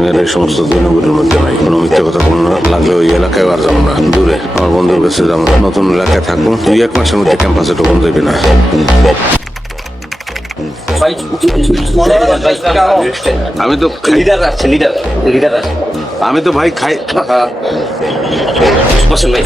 আমি আর এই সমস্ত দুই মধ্যে নাই কোনো মিথ্যে কথা কোনো না। লাগলে ওই এলাকায় আর যাব না। দূরে আমার বন্ধুর কাছে যাব নতুন এলাকায় থাকব। দুই এক মাসের মধ্যে ক্যাম্পাসে ঢুকুন যাবে না। আমি তো লিডার আসছে লিডার লিডার আসছে আমি তো ভাই খাই বসেন ভাই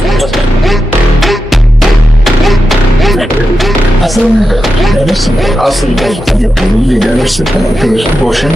বসেন বসেন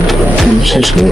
শেষ করে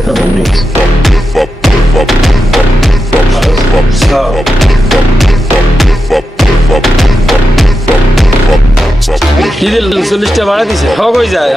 কি দিল চল্লিশটা বাড়া দিছে। হক হয়ে যায়?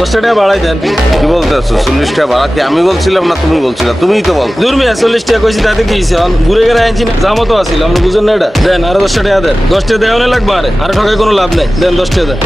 দশটা টাকা বাড়াই দেন। কি বলতে আছো চল্লিশ টাকা ভাড়া আমি বলছিলাম না তুমি বলছিলা? তুমিই তো বল। দূর মিয়া চল্লিশ টাকা কইছি তাতে কি হয়েছে ঘুরে গেলে আনছি না। জামো তো আসিল আমরা বুঝুন না এটা। দেন আরও দশটা টাকা দেন। দশটা দেওয়া লাগবে আরে। আরও ঠকায় কোনো লাভ নাই। দেন দশটা দেন।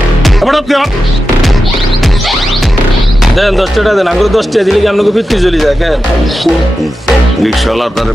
দেন দশটা টাকা দেন। আঙুর দশটা দিলে কি আপনাকে ফিরতে চলে যায়? কেন? রিক্সাওয়ালার দ্বারা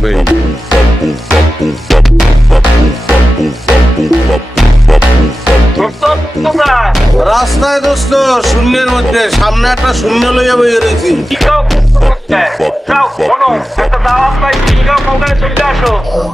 রাস্তায় দোস্ত শূন্যের মধ্যে সামনে একটা শূন্য লইয়া বইয়ে রয়েছি।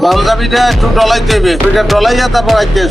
পাঞ্জাবিটা একটু ডলাইতে হবে ওইটা ডলাইয়া তারপর আইতে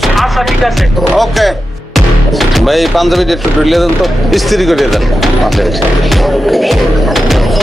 ওকে। ভাই পাঞ্জাবিটা একটু ডলিয়ে দেন তো ইস্ত্রি করিয়ে দেন।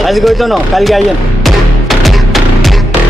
আজ কইতো না কালকে আইয়েন।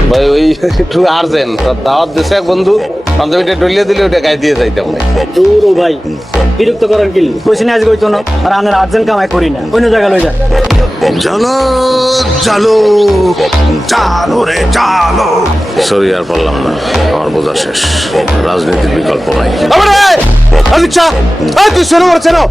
ভাই ওই একটু আর্জেন্ট দাওয়াত দিছে এক বন্ধু। পাঞ্জাবিটা ডলিয়ে দিলে ওটা গায়ে দিয়ে যাইতাম না দূর ও ভাই বিরক্ত করার কি? কইছি না আজ কইতো না আর আনের আর্জেন্ট কামাই করি না। অন্য জায়গা লই যা। চলো চলো চালো রে চালো সরি আর পারলাম না আমার বোঝা শেষ। রাজনীতির বিকল্প নাই। আমারে আলিচা এই তুই শোনো আমার চেনো।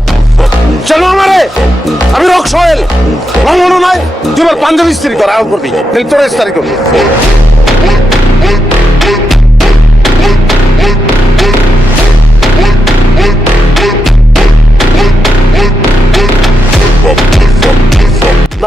চেনো আমারে আমি রক সোহেল। আমার পাঞ্জাবি স্ত্রী করা করবি। তোর ইস্তারি করবি।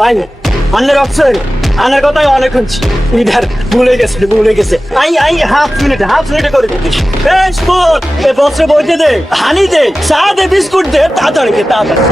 ভাই আনলে অপশন আনার কথাই অনেক শুনছি। ইধার, ভুলে গেছে ভুলে গেছে। I I half minute half মিনিটে করে দিচ্ছি বেশ। বল। এ বসে বইতে দে হানি দে, চা দে, বিস্কুট দে, তাড়াতাড়ি তাড়াতাড়ি।